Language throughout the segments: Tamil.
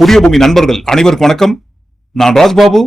புதிய பூமி நண்பர்கள் அனைவருக்கும் வணக்கம். நான் ராஜ்பாபு.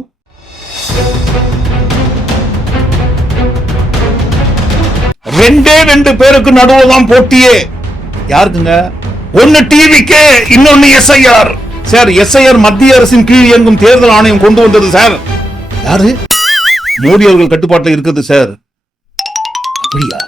ரெண்டே ரெண்டு பேருக்கு நடுவுல தான் போட்டியே. யாருக்குங்க? ஒன்னு டிவிக்கே இன்னொன்னு எஸ்ஐஆர் சார் எஸ்ஐஆர் மத்திய அரசின் கீழ் இயங்கும் தேர்தல் ஆணையம் கொண்டு வந்தது சார். யாரு? மோடி அவர்கள் கட்டுப்பாட்டில் இருக்குது சார். அப்படியா?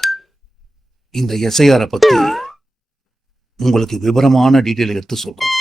இந்த எஸ்ஐஆரை பத்தி உங்களுக்கு விவரமான டீட்டெயில் எடுத்து சொல்றோம்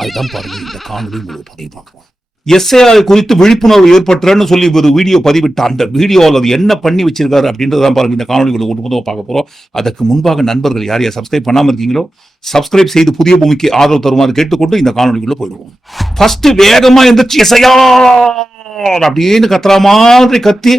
அதுதான் பாருங்க இந்த காணொலி முழு பதிவு பார்க்கலாம். எஸ்ஐஆர் குறித்து விழிப்புணர்வு ஏற்பட்டுறன்னு சொல்லி ஒரு வீடியோ பதிவிட்ட அந்த வீடியோவில் அது என்ன பண்ணி வச்சிருக்காரு அப்படின்றதான் பாருங்க இந்த காணொலி உங்களுக்கு முதல் பார்க்க போறோம். அதுக்கு முன்பாக நண்பர்கள் யார் யார் சப்ஸ்கிரைப் பண்ணாமல் இருக்கீங்களோ சப்ஸ்கிரைப் செய்து புதிய பூமிக்கு ஆதரவு தருமாறு கேட்டுக்கொண்டு இந்த காணொலிக்குள்ள போயிடுவோம். ஃபர்ஸ்ட் வேகமா எந்திரிச்சு எஸ்ஐஆர் அப்படின்னு கத்துற மாதிரி கத்தி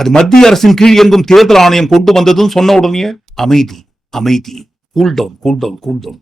அது மத்திய அரசின் கீழ் இயங்கும் தேர்தல் ஆணையம் கொண்டு வந்ததுன்னு சொன்ன உடனே அமைதி அமைதி கூல் டவுன் கூல்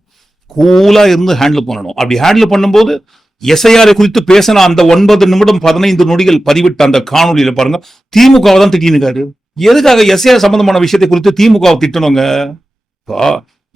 கூலா இருந்து ஹேண்டில் பண்ணணும். அப்படி ஹேண்டில் பண்ணும்போது எஸ்ஐஆரை குறித்து பேசின அந்த ஒன்பது நிமிடம் பதினைந்து நொடிகள் பதிவிட்ட அந்த காணொலியில பாருங்க திமுகவை தான் திட்டினுக்காரு. எதுக்காக எஸ்ஐஆர் சம்பந்தமான விஷயத்தை குறித்து திமுகவை திட்டணுங்க?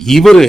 இவரு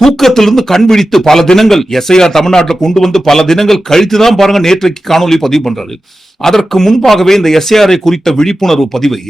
தூக்கத்திலிருந்து கண் விழித்து பல தினங்கள் எஸ்ஐஆர் தமிழ்நாட்டில் கொண்டு வந்து பல தினங்கள் கழித்து தான் பாருங்க நேற்றைக்கு காணொலி பதிவு பண்றாரு. அதற்கு முன்பாகவே இந்த எஸ்ஐஆரை குறித்த விழிப்புணர்வு பதிவை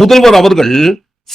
முதல்வர் அவர்கள்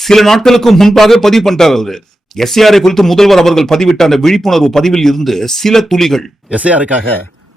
சில நாட்களுக்கு முன்பாக பதிவு பண்றாரு அவரு. எஸ்ஏஆரை குறித்து முதல்வர் அவர்கள் பதிவிட்ட அந்த விழிப்புணர்வு பதிவில் இருந்து சில துளிகள். எஸ்ஏஆருக்காக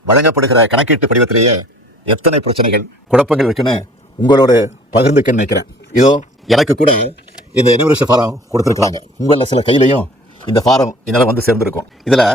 வழங்கப்படுகிற கணக்கீட்டு படிவத்திலேயே எத்தனை பிரச்சனைகள் குழப்பங்கள் இருக்குன்னு உங்களோட பகிர்ந்துக்க நினைக்கிறேன். இதோ எனக்கு கூட இந்த எனிவர்சரி ஃபாரம் கொடுத்துருக்குறாங்க. உங்களில் சில கையிலையும் இந்த ஃபாரம் என்னால் வந்து சேர்ந்துருக்கும். இதில்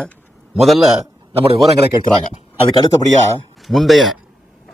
முதல்ல நம்முடைய விவரங்களை கேட்குறாங்க. அதுக்கு அடுத்தபடியாக முந்தைய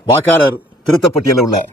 வாக்காளர் திருத்தப்பட்டியலில் உள்ள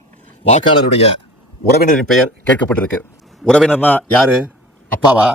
வாக்காளருடைய உறவினரின் பெயர் கேட்கப்பட்டிருக்கு. உறவினர்னா யார்? அப்பாவா?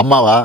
அம்மாவா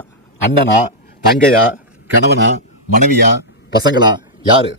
அண்ணனா தங்கையா கணவனா மனைவியா பசங்களா யார்?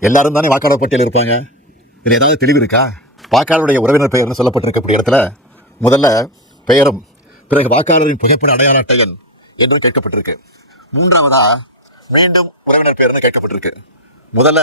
எல்லாரும் தானே வாக்காளர் பட்டியல் இருப்பாங்க. இதில் ஏதாவது தெளிவு இருக்கா? வாக்காளருடைய உறவினர் பெயர்னு சொல்லப்பட்டிருக்கக்கூடிய இடத்துல முதல்ல பெயரும் பிறகு வாக்காளரின் புகைப்பட அடையாள அட்டை எண் என்றும் கேட்கப்பட்டிருக்கு. மூன்றாவதா மீண்டும் உறவினர் பெயர்னு கேட்கப்பட்டிருக்கு. முதல்ல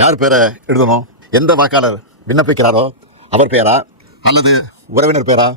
யார் பேரை எழுதணும்? எந்த வாக்காளர் விண்ணப்பிக்கிறாரோ அவர் பெயரா? அல்லது உறவினர் பேரா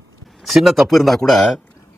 சின்ன தப்பு இருந்தால் கூட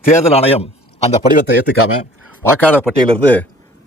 தேர்தல் ஆணையம் அந்த படிவத்தை ஏற்றுக்காம வாக்காளர் பட்டியலிருந்து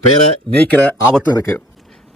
பேரை நீக்கிற ஆபத்தும் இருக்குது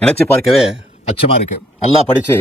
நினச்சி பார்க்கவே அச்சமாக இருக்குது நல்லா படித்து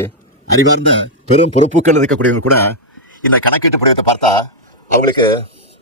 அறிவார்ந்த பெரும் பொறுப்புகள் இருக்கக்கூடியவங்க கூட இந்த கணக்கீட்டு படிவத்தை பார்த்தா அவங்களுக்கு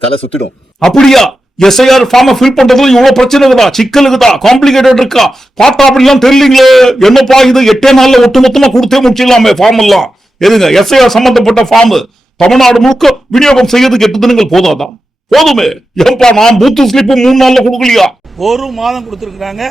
தலை சுத்திடும். அப்படியா? எஸ்ஐஆர் ஃபார்மை ஃபில் பண்றதுல இவ்வளவு பிரச்சனை இருக்குதா? சிக்கல் இருக்குதா? காம்ப்ளிகேட்டட் இருக்கா? பார்த்தா அப்படிலாம் தெரியலீங்களே. என்னப்பா இது? எட்டே நாள்ல ஒட்டுமொத்தமா கொடுத்தே முடிச்சிடலாமே ஃபார்ம் எல்லாம். எதுங்க? எஸ்ஐஆர் சம்பந்தப்பட்ட ஃபார்ம் தமிழ்நாடு முழுக்க விநியோகம் செய்யறதுக்கு எட்டு தினங்கள் போதாதான் போதுமே. ஏன்பா நான் பூத்து ஸ்லிப் மூணு நாள்ல கொடுக்கலையா? ஒரு மாதம் கொடுத்திருக்கிறாங்க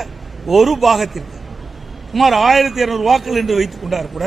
ஒரு பாகத்திற்கு. சுமார் ஆயிரத்தி இருநூறு வாக்குகள் என்று வைத்துக் கொண்டார் கூட.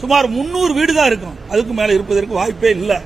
சுமார் முந்நூறு வீடு தான் இருக்கும். அதுக்கு மேல இருப்பதற்கு வாய்ப்பே இல்லை.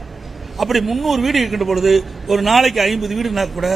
அப்படி முந்நூறு வீடு இருக்கின்ற பொழுது ஒரு நாளைக்கு ஐம்பது வீடுனா கூட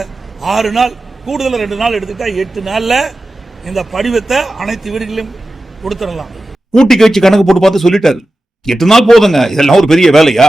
ஆறு நாள் கூடுதல் ரெண்டு நாள் எடுத்துக்கிட்டா எட்டு நாள்ல இந்த படிவத்தை அனைத்து வீடுகளிலும் கொடுத்துடலாம். கூட்டி கழிச்சு கணக்கு போட்டு பார்த்து சொல்லிட்டாரு. எட்டு நாள் போதுங்க. இதெல்லாம் ஒரு பெரிய வேலையா?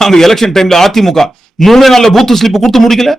நாங்க எலெக்ஷன் டைம்ல அதிமுக மூணு நாள்ல பூத்து ஸ்லிப் கொடுத்து முடிக்கல?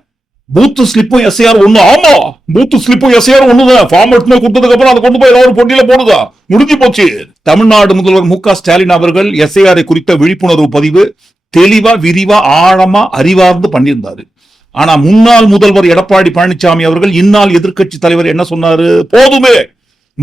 பூத்து ஸ்லிப்பும் எஸ்ஐஆர் ஒண்ணு. ஆமா பூத்து ஸ்லிப்பும் எஸ்ஐஆர் ஒண்ணுதான். ஃபார்ம் எடுத்து கொடுத்ததுக்கு அப்புறம் அதை கொண்டு போய் ஏதாவது ஒரு போட்டியில போடுதா? முடிஞ்சு போச்சு. தமிழ்நாடு முதல்வர் மு க ஸ்டாலின் அவர்கள் எஸ்ஐஆரை குறித்த விழிப்புணர்வு பதிவு தெளிவா விரிவா ஆழமா அறிவார்ந்து பண்ணியிருந்தாரு. ஆனா முன்னாள் முதல்வர் எடப்பாடி பழனிசாமி அவர்கள் இந்நாள் எதிர்க்கட்சி தலைவர் என்ன சொன்னாரு? போதுமே.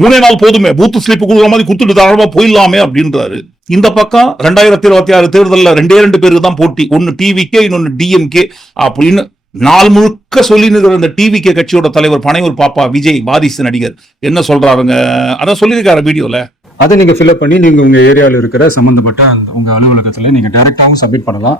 மூணே நாள் போதுமே பூத்து ஸ்லிப் கொடுக்குற மாதிரி கொடுத்துட்டு தாராளமா போயிடலாமே அப்படின்றாரு. இந்த பக்கம் ரெண்டாயிரத்தி இருபத்தி ஆறு தேர்தலில் ரெண்டே ரெண்டு பேருக்கு தான் போட்டி. ஒன்று டிவிகே இன்னொன்று டிஎம்கே அப்படின்னு நாள் முழுக்க சொல்லி நிற்கிற இந்த டிவிகே கட்சியோட தலைவர் பனையூர் பாப்பா விஜய் வாரிசு நடிகர் என்ன சொல்றாருங்க? அதான் சொல்லியிருக்காரு வீடியோல. அதை நீங்க ஃபில்அப் பண்ணி நீங்க உங்க ஏரியாவில் இருக்கிற சம்பந்தப்பட்ட அந்த உங்க அலுவலகத்துல நீங்க டைரக்டாகவும் சப்மிட் பண்ணலாம்.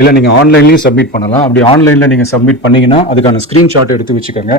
இல்லை நீங்கள் ஆன்லைன்லேயும் சப்மிட் பண்ணலாம். அப்படி ஆன்லைனில் நீங்கள் சப்மிட் பண்ணீங்கன்னா அதுக்கான ஸ்க்ரீன்ஷாட் எடுத்து வச்சுக்கோங்க.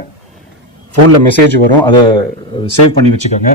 ஃபோனில் மெசேஜ் வரும் அதை சேவ் பண்ணி வச்சுக்கோங்க.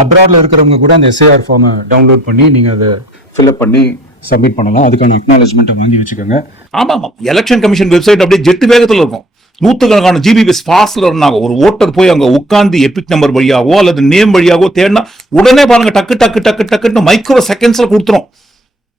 அப்ராடில் இருக்கிறவங்க கூட அந்த எஸ்ஐஆர் ஃபார்மை டவுன்லோட் பண்ணி நீங்கள் அதை ஃபில்அப் பண்ணி சப்மிட் பண்ணலாம். அதுக்கான அக்னாலஜ்மெண்ட்டை வாங்கி வச்சுக்கோங்க. ஆமாம். ஆமாம் எலெக்ஷன் கமிஷன் வெப்சைட் அப்படியே ஜெட்டு வேகத்தில் இருக்கும். நூற்றுக்கணக்கான ஜிபிபிஎஸ் ஃபாஸ்டில் இருந்தாங்க ஒரு ஓட்டர் போய் அங்கே உட்காந்து எபிக் நம்பர் வழியாகவோ அல்லது நேம் வழியாகவோ தேடினா உடனே பாருங்க டக்கு டக்கு டக்கு டக்குன்னு மைக்ரோ செகண்ட்ஸில் கொடுத்துரும்.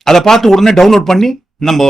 அதை பார்த்து உடனே டவுன்லோட் பண்ணி நம்ம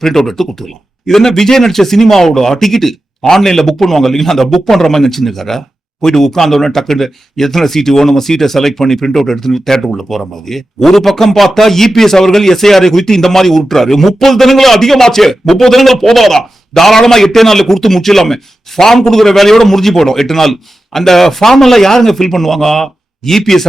பிரிண்ட் அவுட் எடுத்து கொடுத்துக்கலாம் இது என்ன விஜய் நடிச்ச சினிமாவோட டிக்கெட்டு ஆன்லைனில் புக் பண்ணுவாங்க இல்லைங்களா? அந்த புக் பண்ணுற மாதிரி நினைச்சுருக்காரு போயிட்டு உட்கார்ந்த உடனே டக்குன்னு எத்தனை சீட்டு வேணும் சீட்டை செலக்ட் பண்ணி பிரிண்ட் அவுட் எடுத்து தேட்டருக்குள்ள போகிற போற மாதிரி. ஒரு பக்கம் பார்த்தா இபிஎஸ் அவர்கள் எஸ்ஐஆரை குறித்து இந்த மாதிரி உருட்டுறாரு. முப்பது தினங்களும் அதிகமாச்சு. முப்பது தினங்கள் போதாதா? தாராளமா எட்டே நாள்ல கொடுத்து முடிச்சிடலாமே. ஃபார்ம் கொடுக்குற வேலையோட முடிஞ்சு போயிடும். எட்டு நாள். அந்த ஃபார்ம் எல்லாம் யாருங்க ஃபில் பண்ணுவாங்க? இபிஎஸ்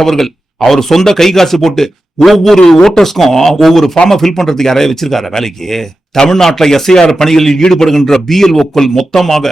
அவர்கள். அவர் சொந்த கை காசு போட்டு ஒவ்வொரு ஓட்டர்ஸ்க்கும் ஒவ்வொரு ஃபார்மை ஃபில் பண்றதுக்கு யாரையா வச்சிருக்காரு வேலைக்கு? தமிழ்நாட்டில் எஸ்ஐஆர் பணிகளில் ஈடுபடுகின்ற பிஎல்ஓக்கள் மொத்தமாக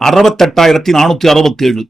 அறுபத்தெட்டாயிரத்தி நானூற்றி அறுபத்தி ஏழு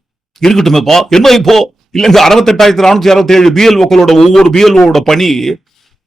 இருக்கட்டுமேப்பா என்ன இப்போ? இல்லைங்க அறுபத்தெட்டாயிரத்தி நானூற்றி அறுபத்தி ஏழு பிஎல்ஓக்களோட ஒவ்வொரு பிஎல்ஓட பணி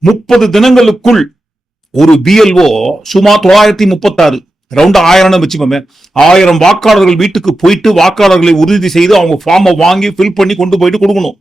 முப்பது தினங்களுக்குள் ஒரு பிஎல்ஓ சுமார் தொள்ளாயிரத்தி முப்பத்தாறு. ரவுண்ட் ஆயிரம் வச்சுக்கோமே. ஆயிரம் வாக்காளர்கள் வீட்டுக்கு போயிட்டு வாக்காளர்களை உறுதி செய்து அவங்க ஃபார்மை வாங்கி ஃபில் பண்ணி கொண்டு போயிட்டு கொடுக்கணும்.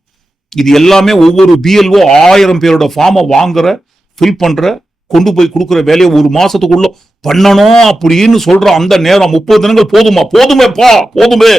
இது எல்லாமே ஒவ்வொரு பிஎல்ஓ ஆயிரம் பேரோட ஃபார்மை வாங்குற ஃபில் பண்ற கொண்டு போய் கொடுக்குற வேலையை ஒரு மாசத்துக்குள்ள பண்ணணும் அப்படின்னு சொல்ற அந்த நேரம் முப்பது தினங்கள் போதுமா? போதுமேப்பா போதுமே.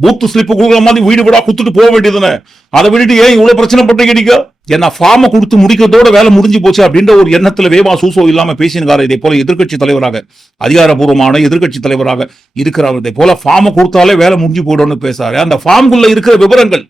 பூத்து ஸ்லிப்பு கொடுக்குற மாதிரி வீடு வீடா குத்துட்டு போக வேண்டியதுன்னு அதை விட்டுட்டு ஏன் இவ்வளவு பிரச்சனை பண்றீங்க ஏன்னா ஃபார்மை கொடுத்து முடிக்கிறதோட வேலை முடிஞ்சு போச்சு அப்படின்ற ஒரு எண்ணத்துல வேவா சூசோ இல்லாம பேசினுக்காரு இதே போல எதிர்க்கட்சி தலைவராக அதிகாரபூர்வமான எதிர்கட்சி தலைவராக இருக்கிறார் இதே போல ஃபார்மை கொடுத்தாலே வேலை முடிஞ்சு போயிடும்னு பேசாரு. அந்த ஃபார்ம்குள்ள இருக்கிற விவரங்கள்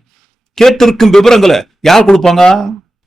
கேட்டிருக்கும் விவரங்களை யார் கொடுப்பாங்க?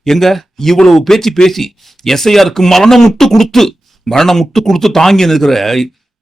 எங்க? இவ்வளவு பேச்சு பேசி எஸ்ஐஆருக்கு மரணம் முட்டு கொடுத்து மரணம் முட்டு கொடுத்து தாங்கி நிற்கிற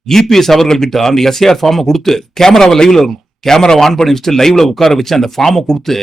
இபிஎஸ் அவர்கள் கிட்ட அந்த எஸ்ஐஆர் ஃபார்மை கொடுத்து கேமராவை லைவ்ல இருக்கணும் கேமரா ஆன் பண்ணி வச்சுட்டு லைவ்ல உட்கார வச்சு அந்த ஃபார்மை கொடுத்து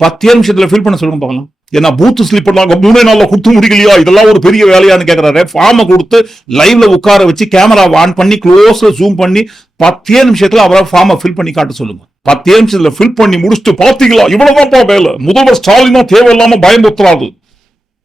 பத்தே நிமிஷத்துல ஃபில் பண்ண சொல்லுங்க பார்க்கலாம் ஏன்னா பூத்து ஸ்லிப் பண்ணாங்க. மூணே நாளில் கொடுத்து முடிக்கலையா? இதெல்லாம் ஒரு பெரிய வேலையான்னு கேட்குறாரு ஃபார்மை கொடுத்து லைவ்ல உட்கார வச்சு கேமரா ஆன் பண்ணி க்ளோஸில் ஜூம் பண்ணி பத்தே நிமிஷத்தில் அவரை ஃபார்மை ஃபில் பண்ணி காட்ட சொல்லுங்க. பத்தே நிமிஷத்தில் ஃபில் பண்ணி முடிச்சுட்டு பார்த்தீங்களா இவ்வளவுதான்ப்பா வேலை. முதல்வர் ஸ்டாலினா தேவையில்லாமல் பயமுறுத்துறாரு.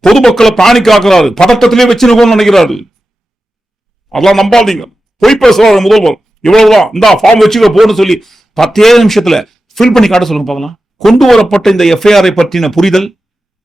பொதுமக்களை பேனிக் ஆக்குறாரு. பதட்டத்திலே வச்சிருக்கோம்னு நினைக்கிறாரு. அதெல்லாம் நம்பாதீங்க. பொய் பேசுறாரு முதல்வர். இவ்வளவுதான். இந்த ஃபார்ம் வச்சுக்க போன்னு சொல்லி பத்தே நிமிஷத்துல ஃபில் பண்ணி காட்ட சொல்லுங்க பார்க்கலாம். கொண்டு வரப்பட்ட இந்த எஃப்ஐஆரை பற்றின புரிதல்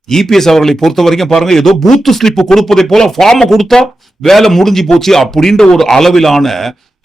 இபிஎஸ் அவர்களை பொறுத்த வரைக்கும் பாருங்க ஏதோ பூத்து ஸ்லிப் கொடுப்பதை போல ஃபார்மை கொடுத்தா வேலை முடிஞ்சு போச்சு அப்படின்ற ஒரு அளவிலான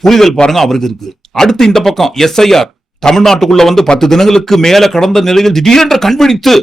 புரிதல் பாருங்க அவருக்கு இருக்கு. அடுத்து இந்த பக்கம் எஸ்ஐஆர் தமிழ்நாட்டுக்குள்ள வந்து பத்து தினங்களுக்கு மேல கடந்த நிலையில் திடீரென்று கண்பிடித்து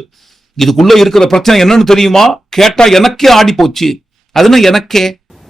இதுக்குள்ள இருக்கிற பிரச்சனை என்னன்னு தெரியுமா? கேட்டா எனக்கே ஆடி போச்சு. அதுனா எனக்கே?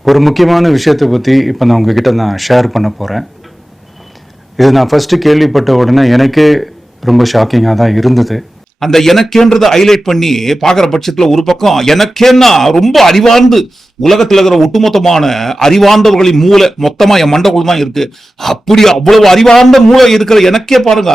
ஒரு முக்கியமான விஷயத்தை பற்றி இப்போ நான் உங்ககிட்ட நான் ஷேர் பண்ண போகிறேன் இது நான் ஃபஸ்ட்டு கேள்விப்பட்ட உடனே எனக்கே ரொம்ப ஷாக்கிங்காக தான் இருந்தது. அந்த எனக்கேன்றதை ஹைலைட் பண்ணி பாக்குற பட்சத்துல ஒரு பக்கம் எனக்கேன்னா ரொம்ப அறிவார்ந்து உலகத்துல இருக்கிற ஒட்டுமொத்தமான அறிவார்ந்தவர்களின் மூளை மொத்தமா என் மண்டக்குள் தான் இருக்கு. அப்படி அவ்வளவு அறிவார்ந்த மூளை இருக்கிற எனக்கே பாருங்க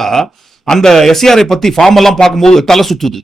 அந்த எஸ்ஆரை பத்தி ஃபார்ம் எல்லாம் பார்க்கும்போது தலை சுற்றுது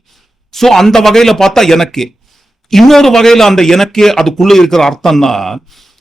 சோ அந்த வகையில பார்த்தா எனக்கே. இன்னொரு வகையில அந்த எனக்கே அதுக்குள்ளே இருக்கிற அர்த்தம்னா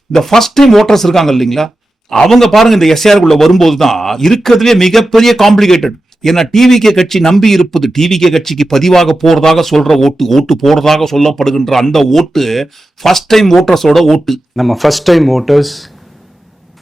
இந்த ஃபர்ஸ்ட் டைம் ஓட்டர்ஸ் இருக்காங்க இல்லைங்களா? அவங்க பாருங்க இந்த எஸ்ஆர் குள்ள வரும்போது தான் இருக்கிறதுலே மிகப்பெரிய காம்ப்ளிகேட்டட் ஏன்னா டிவிகே கட்சி நம்பி இருப்பது டிவிகே கட்சிக்கு பதிவாக போறதாக சொல்ற ஓட்டு ஓட்டு போறதாக சொல்லப்படுகின்ற அந்த ஓட்டு ஃபர்ஸ்ட் டைம் ஓட்டர்ஸோட ஓட்டு. நம்ம ஃபஸ்ட் டைம் ஓட்டர்ஸ்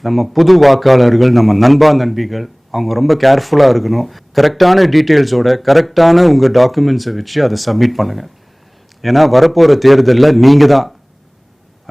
நம்ம புது வாக்காளர்கள் நம்ம நண்பா நண்பிகள் அவங்க ரொம்ப கேர்ஃபுல்லாக இருக்கணும். கரெக்டான டீட்டெயில்ஸோட கரெக்டான உங்கள் டாக்குமெண்ட்ஸை வச்சு அதை சப்மிட் பண்ணுங்கள் ஏன்னா வரப்போகிற தேர்தலில் நீங்கள் தான்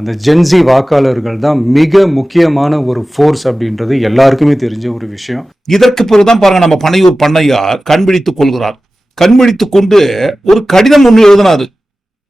அந்த ஜென்சி வாக்காளர்கள் தான் மிக முக்கியமான ஒரு ஃபோர்ஸ் அப்படின்றது எல்லாருக்குமே தெரிஞ்ச ஒரு விஷயம். இதற்கு பிறகுதான் பாருங்க நம்ம பனையூர் பண்ணையார் கண்பிடித்துக் கொள்கிறார். கண்பிடித்துக் கொண்டு ஒரு கடிதம் ஒன்று எழுதினாரு.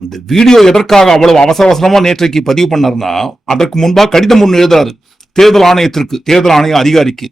இந்த வீடியோ எதற்காக அவ்வளவு அவசர அவசரமா நேற்றைக்கு பதிவு பண்ணார்னா அதற்கு முன்பாக கடிதம் ஒன்று எழுதுறாரு. தேர்தல் ஆணையத்திற்கு தேர்தல் ஆணைய அதிகாரிக்கு.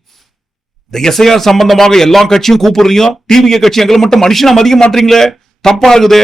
இந்த எஸ்ஐஆர் சம்பந்தமாக எல்லா கட்சியும் கூப்பிடுறீங்க. டிவிகே கட்சி எங்களை மட்டும் மனுஷனா மதிக்க மாட்டீங்களே? தப்பா இருக்குது.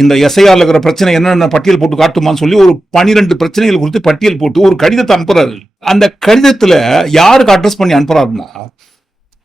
இந்த எஸ்ஐஆர்ல இருக்கிற பிரச்சனை என்னென்ன பட்டியல் போட்டு காட்டுமான்னு சொல்லி ஒரு பனிரெண்டு பிரச்சனைகள் குறித்து பட்டியல் போட்டு ஒரு கடிதத்தை அனுப்புறாரு. அந்த கடிதத்துல யாருக்கு அட்ரஸ் பண்ணி அனுப்புறாருன்னா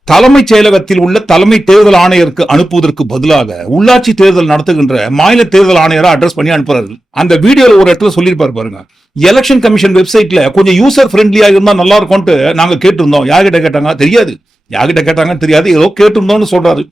தலைமைச் செயலகத்தில் உள்ள தலைமை தேர்தல் ஆணையருக்கு அனுப்புவதற்கு பதிலாக உள்ளாட்சி தேர்தல் நடத்துகின்ற மாநில தேர்தல் ஆணையரை அட்ரஸ் பண்ணி அனுப்புறாரு. அந்த வீடியோல ஒரு இடத்துல சொல்லியிருப்பாரு பாருங்க. எலெக்ஷன் கமிஷன் வெப்சைட்ல கொஞ்சம் யூசர் ஃப்ரெண்ட்லியா இருந்தா நல்லா இருக்கும்ட்டு நாங்க கேட்டிருந்தோம். யார்கிட்ட கேட்டாங்க? தெரியாது. யார்கிட்ட கேட்டாங்கன்னு தெரியாது. ஏதோ கேட்டிருந்தோம்னு சொல்றாரு.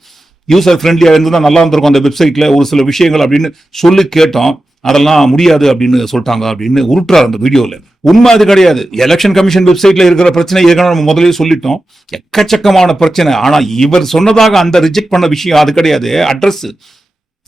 யூசர் ஃப்ரெண்ட்லியாக இருந்தால் நல்லா இருந்திருக்கும் அந்த வெப்சைட்டில் ஒரு சில விஷயங்கள் அப்படின்னு சொல்லி கேட்டோம். அதெல்லாம் முடியாது அப்படின்னு சொல்லிட்டாங்க அப்படின்னு உருட்டுறாரு அந்த வீடியோவில் உண்மை அது கிடையாது. எலெக்ஷன் கமிஷன் வெப்சைட்டில் இருக்கிற பிரச்சனை ஏற்கனவே நம்ம முதலே சொல்லிட்டோம். எக்கச்சக்கமான பிரச்சனை. ஆனால் இவர் சொன்னதாக அந்த ரிஜெக்ட் பண்ண விஷயம் அது கிடையாது. அட்ரஸ்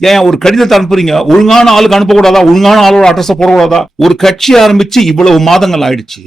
ஏன் ஒரு கடிதத்தை அனுப்புறீங்க? ஒழுங்கான ஆளுக்கு அனுப்பக்கூடாதா? ஒழுங்கான ஆளோட அட்ரஸை போடக்கூடாதா? ஒரு கட்சி ஆரம்பிச்சு இவ்வளவு மாதங்கள் ஆயிடுச்சு.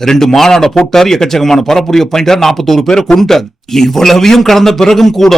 ரெண்டு மாநாட போட்டார். எக்கச்சக்கமான பரப்புரிய பண்ணிட்டார். நாற்பத்தோரு பேரை கொண்டுட்டாரு இவ்வளவையும் கடந்த பிறகும் கூட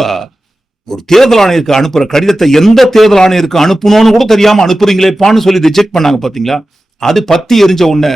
ஒரு தேர்தல் ஆணையருக்கு அனுப்புற கடிதத்தை எந்த தேர்தல் ஆணையருக்கு அனுப்பணும்னு கூட தெரியாம அனுப்புறீங்களேப்பான்னு சொல்லி ரிஜெக்ட் பண்ணாங்க பாத்தீங்களா? அது பத்தி எரிஞ்ச உடனே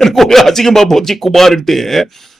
எனக்கு ஒரே அசிங்கமா போச்சு குமார்ன்ட்டு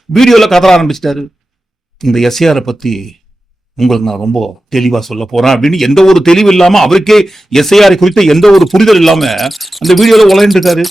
வீடியோல கதற ஆரம்பிச்சிட்டாரு. இந்த எஸ்ஆரை பத்தி உங்களுக்கு நான் ரொம்ப தெளிவா சொல்ல போறேன் அப்படின்னு எந்த ஒரு தெளிவு இல்லாம அவருக்கே எஸ்ஐஆர் குறித்த எந்த ஒரு புரிதல் இல்லாம அந்த வீடியோல உலகின்றிருக்காரு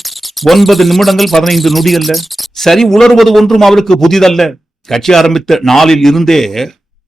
ஒன்பது நிமிடங்கள் பதினைந்து நொடிகள்ல சரி உணர்வது ஒன்றும் அவருக்கு புதிதல்ல. கட்சி ஆரம்பித்த நாளில் இருந்தே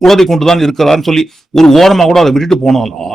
உளறி கொண்டுதான் இருக்கிறான்னு சொல்லி ஒரு ஓரமாக கூட அதை விட்டுட்டு போனாலும்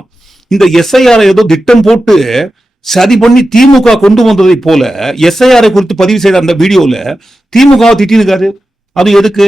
இந்த எஸ்ஐஆர் ஏதோ திட்டம் போட்டு சரி பண்ணி திமுக கொண்டு வந்ததை போல எஸ்ஐஆரை குறித்து பதிவு செய்த அந்த வீடியோல திமுக திட்டிருக்காரு. அது எதுக்கு?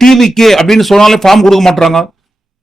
டிவிக்கே அப்படின்னு சொன்னாலே ஃபார்ம் கொடுக்க மாட்டாங்க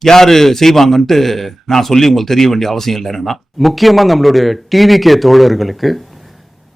யாரு செய்வாங்கன்ட்டு நான் சொல்லி உங்களுக்கு தெரிய வேண்டிய அவசியம் இல்லை என்னன்னா. முக்கியமாக நம்மளுடைய டிவிகே தோழர்களுக்கு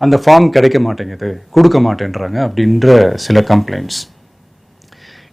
அந்த ஃபார்ம் கிடைக்க மாட்டேங்குது கொடுக்க மாட்டேன்றாங்க அப்படின்ற சில கம்ப்ளைண்ட்ஸ்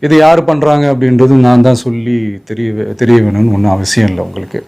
இது யார் பண்ணுறாங்க அப்படின்றது நான் தான் சொல்லி தெரிய தெரிய வேணும்னு ஒன்றும் அவசியம் இல்லை உங்களுக்கு.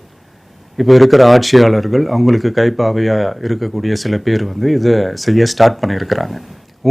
இப்போ இருக்கிற ஆட்சியாளர்கள் அவங்களுக்கு கைப்பாவையாக இருக்கக்கூடிய சில பேர் வந்து இதை செய்ய ஸ்டார்ட் பண்ணியிருக்கிறாங்க.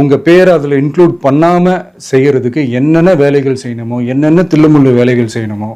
உங்கள் பேர் அதில் இன்க்ளூட் பண்ணாமல் செய்கிறதுக்கு என்னென்ன வேலைகள் செய்யணுமோ என்னென்ன தில்லுமுள்ளு வேலைகள் செய்யணுமோ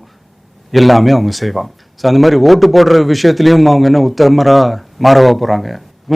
எல்லாமே அவங்க செய்வாங்க. ஸோ அந்த மாதிரி ஓட்டு போடுற விஷயத்துலையும் அவங்க என்ன உத்தரமராக மாறவா போகிறாங்க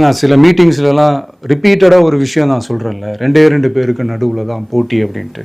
நான் சில மீட்டிங்ஸ்லலாம் ரிப்பீட்டடாக ஒரு விஷயம் நான் சொல்கிறேன்ல ரெண்டே ரெண்டு பேருக்கு நடுவில் தான் போட்டி அப்படின்ட்டு.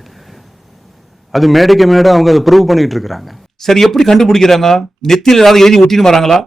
அது மேடைக்கு மேடை அவங்க அதை ப்ரூவ் பண்ணிட்டு இருக்கிறாங்க. சரி எப்படி கண்டுபிடிக்கிறாங்க? நெத்தியில் ஏதாவது எழுதி ஒட்டின்னு வராங்களா?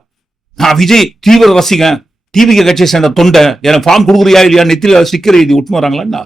நான் விஜய் தீவிர ரசிகன். டிவிக்கு கட்சியை சேர்ந்த தொண்டை. எனக்கு ஃபார்ம் கொடுக்குறியா இல்லையா? நெத்தியில் ஸ்டிக்கர் எழுதி ஒட்டின்னு வராங்களான்னா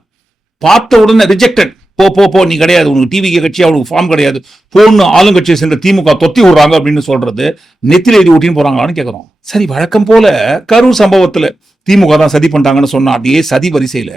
பார்த்த உடனே ரிஜெக்டட் போ போ போ நீ கிடையாது. உனக்கு டிவிக்கு கட்சி அவனுக்கு ஃபார்ம் கிடையாது. போன்னு ஆளுங்கட்சியை சேர்ந்த திமுக தொத்தி விடுறாங்க அப்படின்னு சொல்றது நெத்தில எழுதி ஓட்டின்னு போறாங்களான்னு கேட்குறோம் சரி வழக்கம் போல கரூர் சம்பவத்தில் திமுக தான் சதி பண்ணிட்டாங்கன்னு சொன்ன அதே சதி வரிசையில்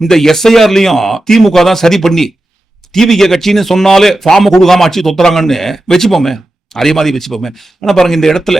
இந்த எஸ்ஐஆர்லையும் திமுக தான் சதி பண்ணி டிவிகே கட்சின்னு சொன்னாலே ஃபார்ம் கொடுக்காம ஆட்சி தொத்துறாங்கன்னு வச்சுப்போமே. அதே மாதிரி வச்சுப்போமே. ஆனால் பாருங்க இந்த இடத்துல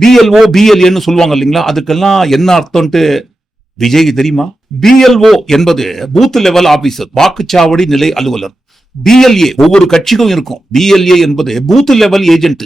பிஎல்ஓ பிஎல்ஏன்னு சொல்லுவாங்க இல்லைங்களா? அதுக்கெல்லாம் என்ன அர்த்தம்ட்டு விஜய்க்கு தெரியுமா? பிஎல்ஓ என்பது பூத் லெவல் ஆபீசர் வாக்குச்சாவடி நிலை அலுவலர். பிஎல்ஏ ஒவ்வொரு கட்சிக்கும் இருக்கும். பிஎல்ஏ என்பது பூத் லெவல் ஏஜென்ட்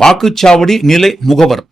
வாக்குச்சாவடி நிலை முகவர்.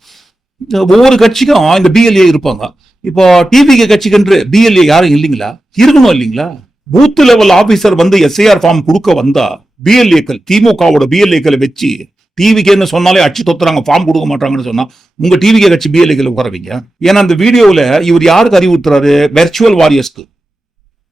இந்த ஒவ்வொரு கட்சிக்கும் இந்த பிஎல்ஏ இருப்பாங்க. இப்போ டிவிகே கட்சிக்கென்று பிஎல்ஏ யாரும் இல்லைங்களா? இருக்கணும் இல்லைங்களா? பூத் லெவல் ஆபீசர் வந்து எஸ்ஐஆர் ஃபார்ம் கொடுக்க வந்தா பிஎல்ஏக்கள் திமுகவோட பிஎல்ஏக்களை வச்சு டிவிகேன்னு சொன்னாலே அச்சு தொத்துறாங்க ஃபார்ம் கொடுக்க மாட்டாங்கன்னு சொன்னா உங்க டிவிகே கட்சி பிஎல்ஏக்கள் உட்காரவீங்க? ஏன்னா அந்த வீடியோவில் இவர் யாருக்கு அறிவுறுத்துறாரு? வெர்ச்சுவல் வாரியர்ஸ்க்கு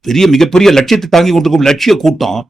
பெரிய மிகப்பெரிய லட்சியத்தை தாங்கி கொண்டிருக்கும் லட்சிய கூட்டம்.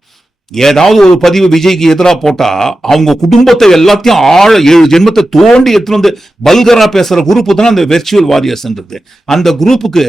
ஏதாவது ஒரு பதிவு விஜய்க்கு எதிராக போட்டா அவங்க குடும்பத்தை எல்லாத்தையும் ஆழ ஏழு ஜென்மத்தை தோண்டி எடுத்துட்டு வந்து பல்கரா பேசுற குரூப் தான் அந்த வெர்ச்சுவல் வாரியர்ஸ்ன்றது அந்த குரூப்புக்கு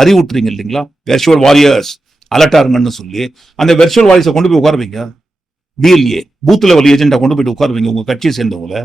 அறிவுறுத்துறீங்க இல்லைங்களா? வெர்ச்சுவல் வாரியர்ஸ் அலர்ட்டா இருங்கன்னு சொல்லி அந்த வெர்ச்சுவல் வாய்ஸை கொண்டு போய் உட்காருவீங்க. பிஎல்ஏ பூத் லெவல் ஏஜென்ட்டை கொண்டு போயிட்டு உட்காருவீங்க உங்க கட்சியை சேர்ந்தவங்கள.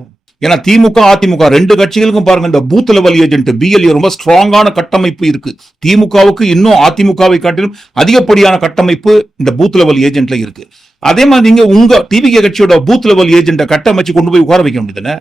ஏன்னா திமுக அதிமுக ரெண்டு கட்சிகளுக்கும் பாருங்க இந்த பூத் லெவல் ஏஜென்ட் பிஎல்ஏ ரொம்ப ஸ்ட்ராங்கான கட்டமைப்பு இருக்கு. திமுகவுக்கு இன்னும் அதிமுகவை காட்டிலும் அதிகப்படியான கட்டமைப்பு இந்த பூத் லெவல் ஏஜென்ட்ல இருக்கு. அதே மாதிரி நீங்க உங்க டிவிகே கட்சியோட பூத் லெவல் ஏஜென்ட்டை கட்டமைச்சு கொண்டு போய் உட்கார வைக்க முடியுதுன்னு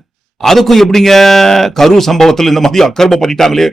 அதுக்கும் எப்படிங்க கரூர் சம்பவத்தில் இந்த மாதிரி அக்கிரமம் பண்ணிட்டாங்களே?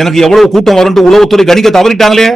எனக்கு எவ்வளவு கூட்டம் வரும்னு உளவுத்துறை கணிக்க தவறிட்டாங்களே?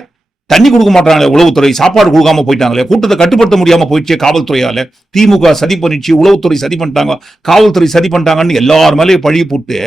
தண்ணி கொடுக்க மாட்டாங்களே உளவுத்துறை. சாப்பாடு கொடுக்காம போயிட்டாங்களே. கூட்டத்தை கட்டுப்படுத்த முடியாமல் போயிடுச்சு காவல்துறையால். திமுக சதி பண்ணிச்சு உளவுத்துறை சதி பண்ணிட்டாங்க. காவல்துறை சதி பண்ணிட்டாங்கன்னு எல்லார் மேலேயும் பழி போட்டு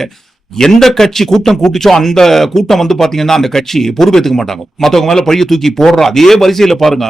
எந்த கட்சி கூட்டம் கூட்டிச்சோ அந்த கூட்டம் வந்து பார்த்தீங்கன்னா அந்த கட்சி பொறுப்பேற்றுக்க மாட்டாங்க. மற்றவங்க மேலே பழிய தூக்கி போடுற அதே வரிசையில் பாருங்க.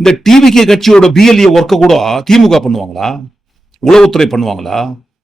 இந்த டிவிகே கட்சியோட பிஎல்ஏ ஒர்க்கை கூட திமுக பண்ணுவாங்களா? உளவுத்துறை பண்ணுவாங்களா?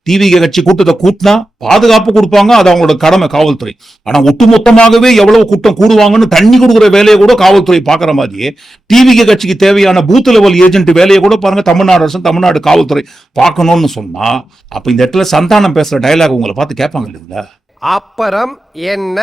தீவிக கட்சி கூட்டத்தை கூட்டினா பாதுகாப்பு கொடுப்பாங்க அது அவங்களோட கடமை காவல்துறை. ஆனா ஒட்டுமொத்தமாகவே எவ்வளவு கூட்டம் கூடுவாங்கன்னு தண்ணி கொடுக்குற வேலையை கூட காவல்துறை பாக்குற மாதிரியே டிவிகே கட்சிக்கு தேவையான பூத் லெவல் ஏஜென்ட் வேலையை கூட பாருங்க தமிழ்நாடு அரசு தமிழ்நாடு காவல்துறை பார்க்கணும்னு சொன்னா அப்ப இந்த இடத்துல சந்தானம் பேசுற டயலாக் உங்களை பார்த்து கேட்பாங்க இல்லைங்களா? அப்புறம் என்ன?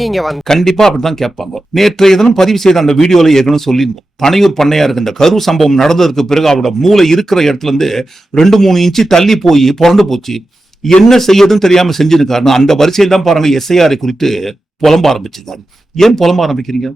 நீங்க வந்து கண்டிப்பா அப்படிதான் கேட்பாங்க. நேற்றைய தினம் பதிவு செய்த அந்த வீடியோல ஏற்கனவே சொல்லியிருந்தோம். பனையூர் பண்ணையாருக்கு இந்த கரு சம்பவம் நடந்ததுக்கு பிறகு அவரோட மூளை இருக்கிற இடத்துல இருந்து ரெண்டு மூணு இன்ச்சு தள்ளி போய் புரண்டு போச்சு. என்ன செய்யதுன்னு தெரியாம செஞ்சிருக்காருன்னு அந்த வரிசையில் தான் பாருங்க எஸ்ஐஆரை குறித்து புலம்ப ஆரம்பிச்சிருக்காரு. ஏன் புலம்ப ஆரம்பிக்கிறீங்க?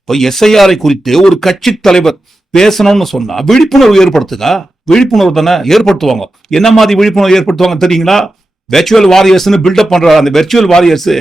இப்போ எஸ்ஐஆரை குறித்து ஒரு கட்சி தலைவர் பேசணும்னு சொன்னா விழிப்புணர்வு ஏற்படுத்துங்க விழிப்புணர்வு தானே ஏற்படுத்துவாங்க. என்ன மாதிரி விழிப்புணர்வு ஏற்படுத்துவாங்க தெரியுங்களா? வெர்ச்சுவல் வாரியர்ஸ்னு பில்டப் பண்றாரு. அந்த வெர்ச்சுவல் வாரியர்ஸ்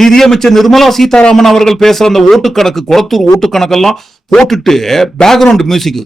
நிதியமைச்சர் நிர்மலா சீதாராமன் அவர்கள் பேசுற அந்த ஓட்டு கணக்கு குளத்தூர் ஓட்டு கணக்கெல்லாம் போட்டுட்டு பேக்ரவுண்ட் மியூசிக்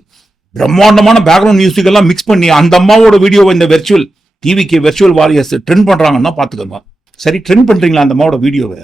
பிரம்மாண்டமான பேக்ரவுண்ட் மியூசிக் எல்லாம் மிக்ஸ் பண்ணி அந்த அம்மாவோட வீடியோவை இந்த வெர்ச்சுவல் டிவிக்கு வெர்ச்சுவல் வாரியர்ஸ் ட்ரெண்ட் பண்றாங்கன்னா பாத்துக்கோங்க. சரி ட்ரெண்ட் பண்றீங்களா அந்த அம்மாவோட வீடியோவை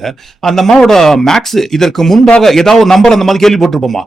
அந்த அம்மாவோட மேக்ஸ் இதற்கு முன்பாக ஏதாவது நம்பர் அந்த மாதிரி கேள்விப்பட்டிருப்போமா?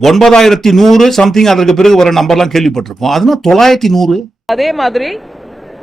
ஒன்பதாயிரத்தி நூறு சம்திங் அதற்கு பிறகு வர நம்பர்லாம் கேள்விப்பட்டிருப்போம். அதுனா தொள்ளாயிரத்தி நூறு? அதே மாதிரி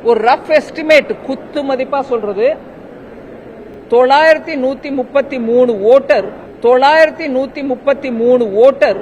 ஒரு ரஃப் எஸ்டிமேட் குத்து மதிப்பா சொல்றது. தொள்ளாயிரத்தி நூத்தி முப்பத்தி மூணு ஓட்டர் தொள்ளாயிரத்தி நூத்தி முப்பத்தி மூணு ஓட்டர்.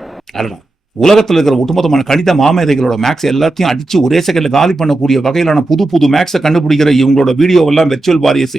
உலகத்தில் இருக்கிற ஒட்டுமொத்தமான கணித மாமேதைகளோட மேக்ஸ் எல்லாத்தையும் அடிச்சு ஒரே செகண்ட்ல காலி பண்ணக்கூடிய வகையிலான புது புது மேக்ஸை கண்டுபிடிக்கிற இவங்களோட வீடியோ எல்லாம் வெர்ச்சுவல் வாரியஸ்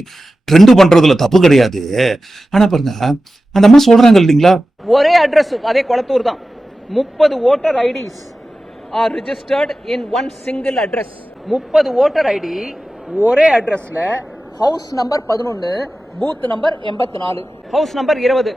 ட்ரெண்ட் பண்றதுல தப்பு கிடையாது. ஆனா பாருங்க அந்த அம்மா சொல்றாங்க இல்லைங்களா? ஒரே அட்ரஸ் அதே கொளத்தூர் தான். முப்பது voter IDs are registered in one single address முப்பது ஓட்டர் ஐடி ஒரே அட்ரஸ்ல ஹவுஸ் நம்பர் பதினொன்று பூத் நம்பர் எண்பத்தி நாலு ஹவுஸ் நம்பர் இருபது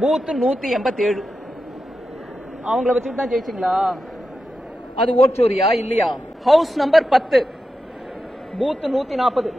பூத்து நூற்றி எண்பத்தி ஏழு அவங்கள வச்சுட்டு தான் ஜெயிச்சிங்களா? அது ஓட்டோரியா இல்லையா? ஹவுஸ் நம்பர் பத்து பூத்து நூற்றி நாற்பது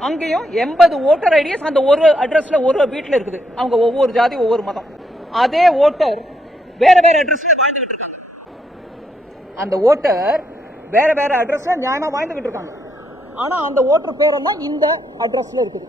அங்கேயும் எண்பது ஓட்டர் ஐடியஸ் அந்த ஒரு அட்ரஸ்ல ஒரு வீட்டில் இருக்குது. அவங்க ஒவ்வொரு ஜாதி ஒவ்வொரு மதம். அதே ஓட்டர் வேற வேற அட்ரஸ்ல வாழ்ந்துகிட்டு இருக்காங்க. அந்த ஓட்டர் வேற வேற அட்ரஸ்ல நியாயமா வாழ்ந்துகிட்டு இருக்காங்க. ஆனா அந்த ஓட்டர் பேரெல்லாம் இந்த அட்ரஸ்ல இருக்குது.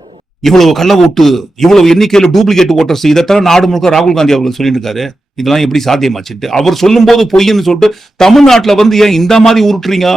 இவ்வளவு கள்ள ஓட்டு இவ்வளவு எண்ணிக்கையில டூப்ளிகேட் ஓட்டர்ஸ் இதைத்தான் நாடு முழுக்க ராகுல் காந்தி அவர்கள் சொல்லிட்டு இருக்காரு. இதெல்லாம் எப்படி சாத்தியமாச்சுட்டு அவர் சொல்லும்போது பொய்ன்னு சொல்லிட்டு தமிழ்நாட்டுல வந்து ஏன் இந்த மாதிரி உருட்டுறீங்க?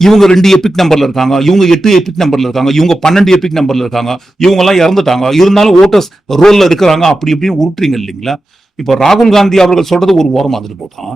இவங்க ரெண்டு எபிக் நம்பர்ல இருக்காங்க இவங்க எட்டு எபிக் நம்பர்ல இருக்காங்க இவங்க பன்னெண்டு எபிக் நம்பர்ல இருக்காங்க இவங்க எல்லாம் இறந்துட்டாங்க. இருந்தாலும் ஓட்டர்ஸ் ரோல்ல இருக்கிறாங்க அப்படி இப்படின்னு உருட்டுறீங்க இல்லைங்களா? இப்போ ராகுல் காந்தி அவர்கள் சொல்றது ஒரு ஓரம் வந்துட்டு போட்டான்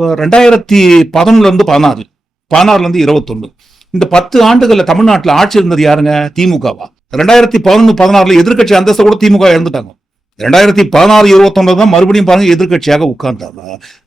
இப்போ ரெண்டாயிரத்தி பதினொன்றுலேருந்து பதினாறு பதினாறுலேருந்து இருபத்தொன்று இந்த பத்து ஆண்டுகளில் தமிழ்நாட்டில் ஆட்சி இருந்தது யாருங்க? திமுகவா. ரெண்டாயிரத்தி பதினொன்று பதினாறுல எதிர்க்கட்சி அந்தஸ்தை கூட திமுக இழந்துட்டாங்க. ரெண்டாயிரத்தி பதினாறு இருபத்தொன்பது தான் மறுபடியும் பாருங்க எதிர்க்கட்சியாக உட்கார்ந்தாங்க.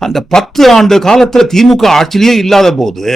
அந்த பத்து ஆண்டு காலத்தில் திமுக ஆட்சியிலேயே இல்லாத போது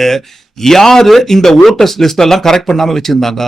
யாரு இந்த ஓட்டர்ஸ் லிஸ்ட் எல்லாம் கரெக்ட் பண்ணாம வச்சிருந்தாங்க?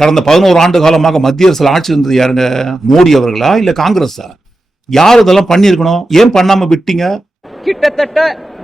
கடந்த பதினோரு ஆண்டு காலமாக மத்திய அரசில் ஆட்சி இருந்தது யாருங்க? மோடி அவர்களா இல்லை காங்கிரஸா? யார் இதெல்லாம் பண்ணியிருக்கணும்? ஏன் பண்ணாமல் விட்டீங்க? கிட்டத்தட்ட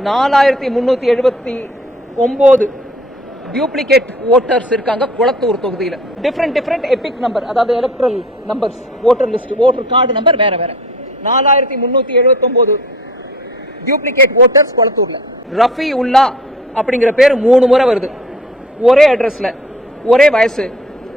நாலாயிரத்தி முன்னூத்தி எழுபத்தி ஒன்பது டியூப்ளிகேட் ஓட்டர்ஸ் இருக்காங்க குளத்தூர் தொகுதியில். டிஃப்ரெண்ட் டிஃப்ரெண்ட் எபிக் நம்பர் அதாவது electoral numbers voter list voter card number வேற வேற. நாலாயிரத்தி முன்னூத்தி எழுபத்தொன்பது டியூப்ளிகேட் ஓட்டர்ஸ் குளத்தூர்ல. ரஃபி உல்லா அப்படிங்கிற பேர் மூணு முறை வருது. ஒரே அட்ரஸ்ல ஒரே வயசு.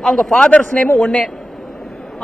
அவங்க ஃபாதர்ஸ் நேமும் ஒன்னே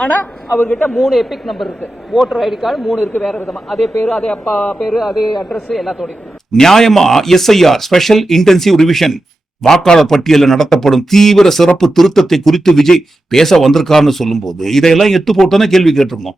ஆனால் அவர்கிட்ட மூணு எபிக் நம்பர் இருக்கு. ஓட்டர் ஐடி கார்டு மூணு இருக்கு வேற விதமா. அதே பேரு அதே அப்பா பேரு அதே அட்ரஸ் எல்லாத்தோடையும். நியாயமா எஸ்ஐஆர் ஸ்பெஷல் இன்டென்சிவ் ரிவிஷன் வாக்காளர் பட்டியலில் நடத்தப்படும் தீவிர சிறப்பு திருத்தத்தை குறித்து விஜய் பேச வந்திருக்காருன்னு சொல்லும்போது இதையெல்லாம் எத்து போட்டோன்னு கேள்வி கேட்டிருந்தோம்.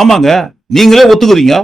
ஆமாங்க நீங்களே ஒத்துக்குறீங்க.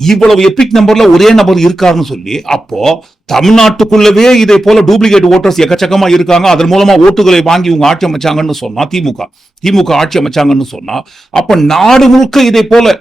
இவ்வளவு எபிக் நம்பர்ல ஒரே நபர் இருக்காருன்னு சொல்லி அப்போ தமிழ்நாட்டுக்குள்ளவே இதை போல டூப்ளிகேட் ஓட்டர்ஸ் எக்கச்சக்கமா இருக்காங்க. அதன் மூலமா ஓட்டுகளை வாங்கி இவங்க ஆட்சி அமைச்சாங்கன்னு சொன்னா திமுக. திமுக ஆட்சி அமைச்சாங்கன்னு சொன்னா அப்ப நாடு முழுக்க இதை போல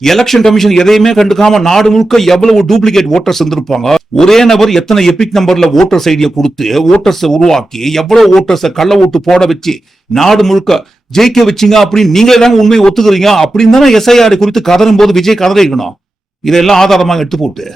எலெக்ஷன் கமிஷன் எதையுமே கண்டுக்காம நாடு முழுக்க எவ்வளவு டூப்ளிகேட் ஓட்டர்ஸ் இருந்திருப்பாங்க? ஒரே நபர் எத்தனை எபிக் நம்பர்ல ஓட்டர்ஸ் ஐடியை கொடுத்து ஓட்டர்ஸ் உருவாக்கி எவ்வளவு ஓட்டர்ஸ் கள்ள ஓட்டு போட வச்சு நாடு முழுக்க ஜெயிக்க வச்சீங்க அப்படின்னு நீங்களே தாங்க உண்மையை ஒத்துக்கிறீங்க அப்படின்னு தானே எஸ்ஐஆர் குறித்து கதறும் போது விஜய் கதறிக்கணும். இதெல்லாம் ஆதாரமாக எடுத்து போட்டு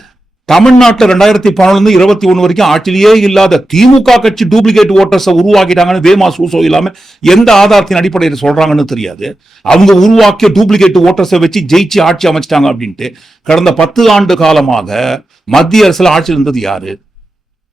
தமிழ்நாட்டில் ரெண்டாயிரத்தி பன்னெண்டுல இருபத்தி ஒன்று வரைக்கும் ஆட்சியிலேயே இல்லாத திமுக கட்சி டூப்ளிகேட் ஓட்டர்ஸை உருவாக்கிட்டாங்கன்னு வேமா சூசோ இல்லாமல் எந்த ஆதாரத்தின் அடிப்படையில் சொல்கிறாங்கன்னு தெரியாது. அவங்க உருவாக்கிய டூப்ளிகேட் ஓட்டர்ஸை வச்சு ஜெயிச்சு ஆட்சி அமைச்சிட்டாங்க அப்படின்ட்டு கடந்த பத்து ஆண்டு காலமாக மத்திய அரசில் ஆட்சி இருந்தது யாரு?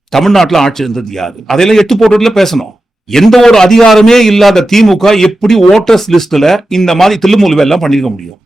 தமிழ்நாட்டில் ஆட்சி இருந்தது யாரு? அதையெல்லாம் எட்டு போட்டுல பேசணும். எந்த ஒரு அதிகாரமே இல்லாத திமுக எப்படி ஓட்டர்ஸ் லிஸ்ட்டில் இந்த மாதிரி தில்லுமுழுவை எல்லாம் பண்ணியிருக்க முடியும்?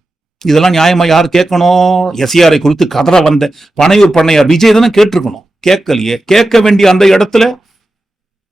இதெல்லாம் நியாயமா யார் கேட்கணும்? எஸ்ஆரை குறித்து கதற வந்த பனையூர் பண்ணையார் விஜய் தானே கேட்டிருக்கணும். கேட்கலையே. கேட்க வேண்டிய அந்த இடத்துல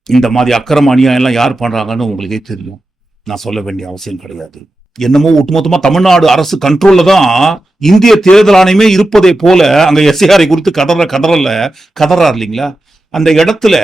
இந்த மாதிரி அக்கிரம அநியாயம் எல்லாம் யார் பண்றாங்கன்னு உங்களுக்கே தெரியும். நான் சொல்ல வேண்டிய அவசியம் கிடையாது. என்னமோ ஒட்டுமொத்தமா தமிழ்நாடு அரசு கண்ட்ரோல்ல தான் இந்திய தேர்தல் ஆணையமே இருப்பதை போல அங்க எஸ்ஐஆரை குறித்து கதற கதறல. கதறார் இல்லைங்களா? அந்த இடத்துல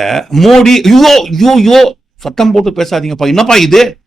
மோடி ஐயோ ஐயோ ஐயோ சத்தம் போட்டு பேசாதீங்கப்பா. என்னப்பா இது?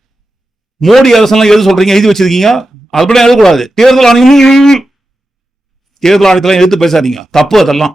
மோடி அரசெல்லாம் எது சொல்றீங்க? எழுதி வச்சிருக்கீங்க? அப்படிலாம் எழுதக்கூடாது. தேர்தல் ஆணையம் தேர்தல் ஆணையத்தெல்லாம் எடுத்து பேசாதீங்க. தப்பு அதெல்லாம்.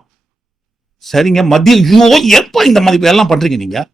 சரிங்க மத்திய ஐயோ எப்போ இந்த மாதிரி எல்லாம் பண்ணுறீங்க நீங்கள்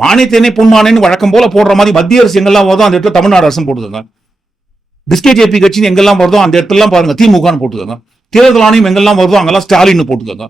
மானியத்தேனே பொன்மானேன்னு வழக்கம் போல போடுற மாதிரி மத்திய அரசு எங்கெல்லாம் வருதோ அந்த இடத்துல தமிழ்நாடு அரசும் போட்டுக்கோங்க. டிஸ்கே ஜேபி கட்சின்னு எங்கெல்லாம் வருதோ அந்த இடத்துலலாம் பாருங்க திமுகன்னு போட்டுக்கோங்க. தேர்தல் ஆணையம் எங்கெல்லாம் வருதோ அங்கெல்லாம் ஸ்டாலின் போட்டுக்கோங்க.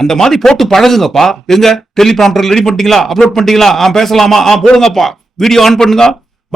அந்த மாதிரி போட்டு பழகுங்கப்பா. எங்க? டெலிபிராம்டர் ரெடி பண்ணிட்டீங்களா? அப்லோட் பண்ணிட்டீங்களா? ஆ பேசலாமா? ஆ போடுங்கப்பா. வீடியோ ஆன் பண்ணுங்க.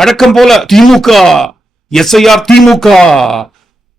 வழக்கம் போல திமுக. எஸ்ஐஆர் திமுக.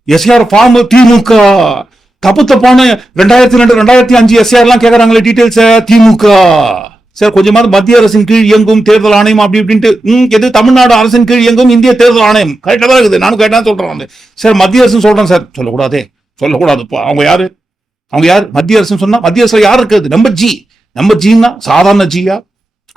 எஸ்ஐஆர் ஃபார்ம் திமுக. தப்பு தப்பான ரெண்டாயிரத்தி ரெண்டு ரெண்டாயிரத்தி அஞ்சு எஸ்ஐஆர்லாம் எல்லாம் கேக்குறாங்களே டீடைல்ஸ் திமுக. சார் கொஞ்சமாவது மத்திய அரசின் கீழ் இயங்கும் தேர்தல் ஆணையம் அப்படி இப்படின்ட்டு ம், எது தமிழ்நாடு அரசின் கீழ் இயங்கும் இந்திய தேர்தல் ஆணையம்? கரெக்டாக தான் இருக்குது. நானும் கரெக்டாக சொல்றேன் வந்து. சார் மத்திய அரசு சொல்றேன் சார். சொல்லக்கூடாதே. சொல்லக்கூடாது. அவங்க யாரு? அவங்க யார்? மத்திய அரசு சொன்னா மத்திய அரசு யார் இருக்கிறது நம்ம ஜி நம்ம ஜின்னா சாதாரண ஜியா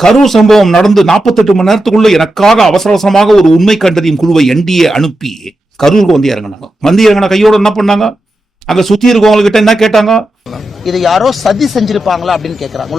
கரூர் சம்பவம் நடந்து 48 மணி நேரத்துக்குள்ள எனக்காக அவசர அவசரமாக ஒரு உண்மை கண்டறியும் குழுவை என்டிஏ அனுப்பி கரூருக்கு வந்து இறங்கினாங்க. வந்து இறங்கின கையோட என்ன பண்ணாங்க? அங்க சுத்தி இருக்கவங்க கிட்ட என்ன கேட்டாங்க? இது யாரோ சதி செஞ்சிருப்பாங்களா அப்படின்னு கேக்குறாங்க.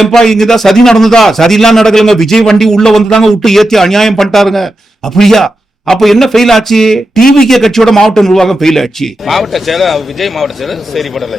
ஏன்பா இங்கதான் சதி நடந்ததா? சதிலாம் நடக்கலங்க. விஜய் வண்டி உள்ள வந்துதாங்க விட்டு ஏத்தி அநியாயம் பண்ணிட்டாருங்க. அப்படியா? அப்ப என்ன ஃபெயில் ஆச்சு? டிவிகே கட்சியோட மாவட்ட நிர்வாகம் ஃபெயில் ஆச்சு. மாவட்ட செயலர் விஜய் மாவட்ட செயலர் சரிப்படலை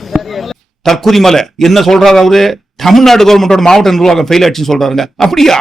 தற்குறிமலை என்ன சொல்றாரு அவரு? தமிழ்நாடு கவர்மெண்டோட மாவட்ட நிர்வாகம் ஃபெயில் ஆச்சுன்னு சொல்றாருங்க. அப்படியா?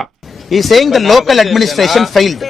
Is saying the local administration failed.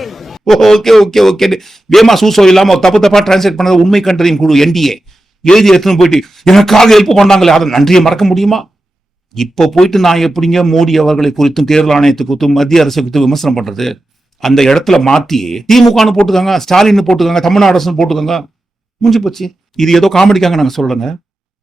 Okay okay okay வேமா சூசோ இல்லாம தப்பு தப்பா டிரான்ஸ்லேட் பண்ணது உண்மை கண்டறியும் குழு என்டிஏ எழுதி எடுத்துன்னு போயிட்டு எனக்காக ஹெல்ப் பண்ணாங்களே அதை நன்றியை மறக்க முடியுமா? இப்ப போயிட்டு நான் எப்படிங்க மோடி அவர்களை குறித்தும் தேர்தல் ஆணையத்தை குறித்தும் மத்திய அரசை குறித்து விமர்சனம் பண்றது? அந்த இடத்துல மாத்தி திமுகன்னு போட்டுக்காங்க ஸ்டாலின் போட்டுக்காங்க தமிழ்நாடு அரசு போட்டுக்காங்க. முடிஞ்சு போச்சு. இது ஏதோ காமெடிக்காக நாங்க சொல்லுங்க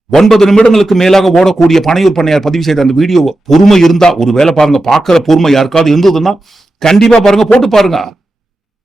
ஒன்பது நிமிடங்களுக்கு மேலாக ஓடக்கூடிய பனையூர் பண்ணையார் பதிவு செய்த அந்த வீடியோ பொறுமை இருந்தா ஒரு வேலை பாருங்க பார்க்கிற பொறுமை யாருக்காவது இருந்ததுன்னா கண்டிப்பா பாருங்க போட்டு பாருங்க.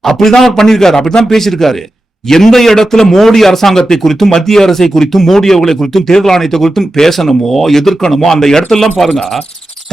அப்படிதான் அவர் பண்ணியிருக்காரு அப்படிதான் பேசியிருக்காரு. எந்த இடத்துல மோடி அரசாங்கத்தை குறித்தும் மத்திய அரசை குறித்தும் மோடி அவர்களை குறித்தும் தேர்தல் ஆணையத்தை குறித்தும் பேசணுமோ எதிர்க்கணுமோ அந்த இடத்துல எல்லாம் பாருங்க.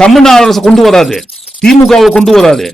தமிழ்நாடு அரசு கொண்டு வராது திமுகவை கொண்டு வராது.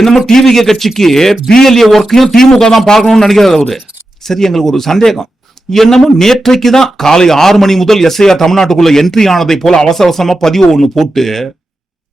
என்னமோ டிவிகே கட்சிக்கு பிஎல்ஏ ஒர்க்கையும் திமுக தான் பார்க்கணும்னு நினைக்கிறாரு அவரு. சரி எங்களுக்கு ஒரு சந்தேகம். என்னமோ நேற்றைக்கு தான் காலை ஆறு மணி முதல் எஸ்ஐஆர் தமிழ்நாட்டுக்குள்ள என்ட்ரி ஆனதை போல அவசர அவசரமா பதிவு ஒண்ணு போட்டு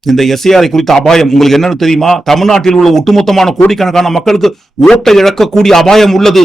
இந்த எஸ்ஐஆரை குறித்த அபாயம். உங்களுக்கு என்னன்னு தெரியுமா? தமிழ்நாட்டில் உள்ள ஒட்டுமொத்தமான கோடிக்கணக்கான மக்களுக்கு ஓட்டை இழக்கக்கூடிய அபாயம் உள்ளது.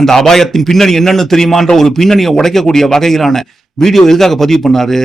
அந்த அபாயத்தின் பின்னணி என்னன்னு தெரியுமான்ற ஒரு பின்னணியை உடைக்கக்கூடிய வகையிலான வீடியோ எதுக்காக பதிவு பண்ணாரு?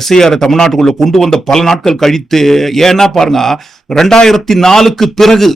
எஸ்ஐஆர் தமிழ்நாட்டுக்குள்ள கொண்டு வந்த பல நாட்கள் கழித்து ஏன்னா பாருங்க ரெண்டாயிரத்தி நாலுக்கு பிறகு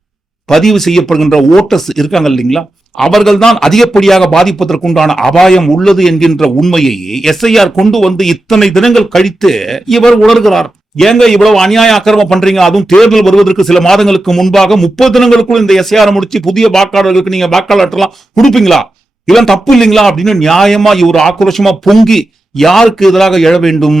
பதிவு செய்யப்படுகின்ற ஓட்டர்ஸ் இருக்காங்க இல்லைங்களா? அவர்கள்தான் அதிகப்படியாக பாதிப்பதற்குண்டான அபாயம் உள்ளது என்கின்ற உண்மையை எஸ்ஐஆர் கொண்டு வந்து இத்தனை தினங்கள் கழித்து இவர் உணர்கிறார். ஏங்க இவ்வளவு அநியாய ஆக்கிரமம் பண்றீங்க? அதுவும் தேர்தல் வருவதற்கு சில மாதங்களுக்கு முன்பாக முப்பது தினங்களுக்குள் இந்த எஸ்ஐஆர் முடிச்சு புதிய வாக்காளர்களுக்கு நீங்க வாக்காளர்கற்றலாம் கொடுப்பீங்களா? இதெல்லாம் தப்பு இல்லைங்களா? அப்படின்னு நியாயமா இவர் ஆக்ரோஷமா பொங்கி யாருக்கு எதிராக எழ வேண்டும்?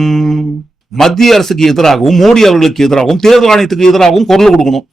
மத்திய அரசுக்கு எதிராகவும் மோடி அவர்களுக்கு எதிராகவும் தேர்தல் ஆணையத்துக்கு எதிராகவும் குரல் கொடுக்கணும்.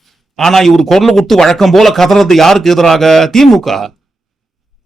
ஆனா இவர் குரல் கொடுத்து வழக்கம் போல கதறது யாருக்கு எதிராக? திமுக.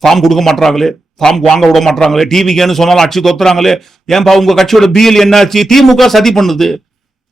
ஃபார்ம் கொடுக்க மாட்டாங்களே ஃபார்ம் வாங்க விட மாட்டாங்களே டிவிக்கேன்னு சொன்னாலும் அச்சு தொத்துறாங்களே ஏன்பா உங்க கட்சியோட பிஎல் என்னாச்சு? திமுக சதி பண்ணுது.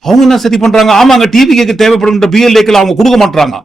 அவங்க என்ன சதி பண்றாங்க? ஆமாங்க டிவிக்கு தேவைப்படுகின்ற பிஎல்ஏக்கள் அவங்க கொடுக்க மாட்டாங்க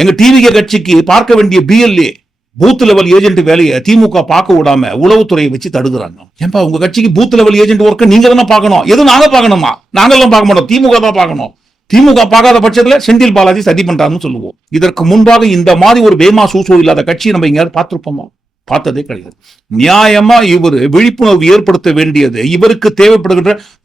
எங்க டிவிகே கட்சிக்கு பார்க்க வேண்டிய பிஎல்ஏ பூத் லெவல் ஏஜென்ட் வேலையை திமுக பார்க்க விடாம உளவுத்துறையை வச்சு தடுக்கிறாங்க. ஏன்பா உங்க கட்சிக்கு பூத் லெவல் ஏஜென்ட் ஒர்க்கை நீங்க தானே பார்க்கணும்? எதுவும் நாங்க பார்க்கணுமா? நாங்கெல்லாம் பார்க்க மாட்டோம். திமுக தான் பார்க்கணும். திமுக பார்க்காத பட்சத்தில் செந்தில் பாலாஜி சதி பண்றாருன்னு சொல்லுவோம். இதற்கு முன்பாக இந்த மாதிரி ஒரு வேமா சூசோ இல்லாத கட்சி நம்ம எங்கேயாவது பார்த்துருப்போமா? பார்த்ததே கிடையாது. நியாயமா இவர் விழிப்புணர்வு ஏற்படுத்த வேண்டியது இவருக்கு தேவைப்படுகின்ற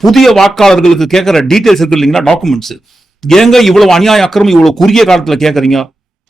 புதிய வாக்காளர்களுக்கு கேட்கிற டீட்டெயில்ஸ் இருக்கு இல்லைங்களா டாக்குமெண்ட்ஸ் ஏங்க இவ்வளவு அநியாய அக்கிரமம் இவ்வளவு குறுகிய காலத்துல கேட்கறீங்க?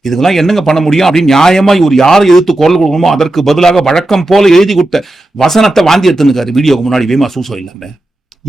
இதுக்கெல்லாம் என்னங்க பண்ண முடியும் அப்படின்னு நியாயமா இவர் யாரை எதிர்த்து குரல் கொடுக்கணுமோ அதற்கு பதிலாக வழக்கம் போல எழுதி கொடுத்த வசனத்தை வாந்தி எடுத்துனுக்காரு வீடியோக்கு முன்னாடி வேமா சூசோ இல்லாம.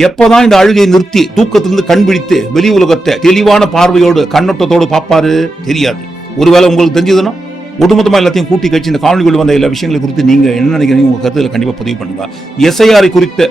எப்பதான் இந்த அழுகையை நிறுத்தி தூக்கத்திலிருந்து கண் பிடித்து வெளி உலகத்தை தெளிவான பார்வையோடு கண்ணோட்டத்தோடு பார்ப்பாரு? தெரியாது. ஒருவேளை உங்களுக்கு தெரிஞ்சதுன்னா ஒட்டுமொத்தமாக எல்லாத்தையும் கூட்டி கழிச்சு இந்த காணொலிகள் வந்த எல்லா விஷயங்களை குறித்து நீங்க என்ன நினைக்கிறீங்க உங்க கருத்துல கண்டிப்பா பதிவு பண்ணுங்க எஸ்ஐஆரை குறித்த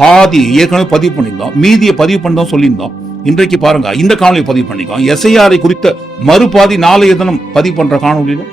பாதி ஏற்கனவே பதிவு பண்ணியிருந்தோம். மீதியை பதிவு பண்ணோம் சொல்லியிருந்தோம். இன்றைக்கு பாருங்க இந்த காணொலியை பதிவு பண்ணிக்கோ எஸ்ஐஆரை குறித்த மறுபாதி நாளைய தினம் பதிவு பண்ற காணொலியில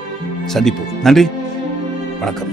சந்திப்போம். நன்றி. வணக்கம்.